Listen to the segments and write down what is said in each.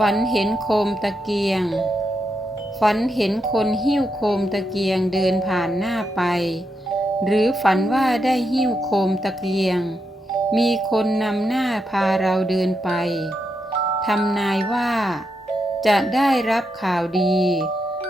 ฝันเห็นโคมตะเกียง ฝันเห็นคนหิ้วโคมตะเกียงเดินผ่านหน้าไป หรือฝันว่าได้หิ้วโคมตะเกียง มีคนนำหน้าพาเราเดินไปทำนายว่า จะได้รับข่าวดี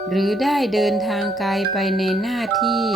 หรือได้เดินทางไกลไปในหน้าที่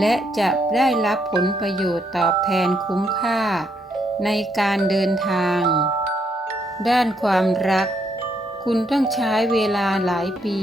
และจะได้รับผลประโยชน์ตอบแทนคุ้มค่า ในการเดินทาง ด้านความรัก คุณต้องใช้เวลาหลายปี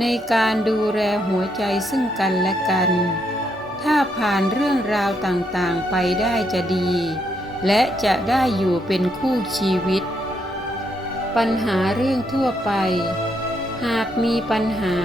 ในการดูแลหัวใจซึ่งกันและกัน ถ้าผ่านเรื่องราวต่างๆไปได้จะดี และจะได้อยู่เป็นคู่ชีวิต ปัญหาเรื่องทั่วไป หากมีปัญหา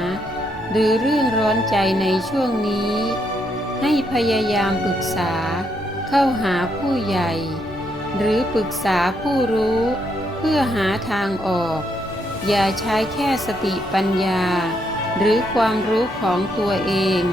หรือเรื่องร้อนใจในช่วงนี้ ให้พยายามปรึกษา เข้าหาผู้ใหญ่ หรือปรึกษาผู้รู้เพื่อหาทางออก อย่าใช้แค่สติปัญญา หรือความรู้ของตัวเอง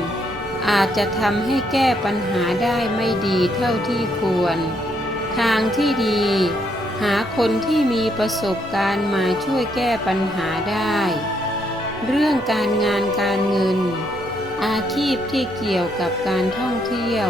อาจจะทำให้แก้ปัญหาได้ไม่ดีเท่าที่ควร ทางที่ดี หาคนที่มีประสบการณ์มาช่วยแก้ปัญหาได้ เรื่องการงานการเงิน อาชีพที่เกี่ยวกับการท่องเที่ยว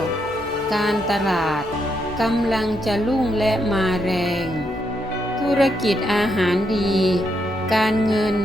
การตลาดกำลังจะรุ่งและมาแรง ธุรกิจอาหารดี การเงิน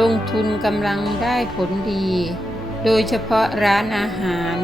ลงทุนกำลังได้ผลดี โดยเฉพาะร้านอาหาร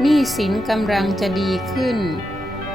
หนี้สินกำลังจะดีขึ้น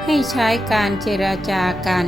ให้ใช้การเจราจากัน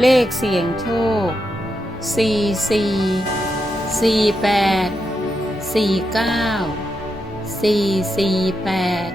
เลขเสี่ยงโชค 44 48 49 448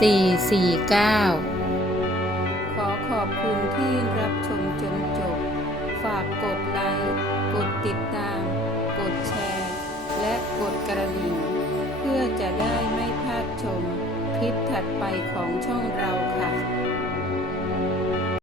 449 ขอขอบคุณที่รับชมจนจบ ฝากกดไลค์ กดติดตาม กดแชร์ และกดกระดิ่ง เพื่อจะได้ไม่พลาดชมคลิปถัดไปของช่องเราค่ะ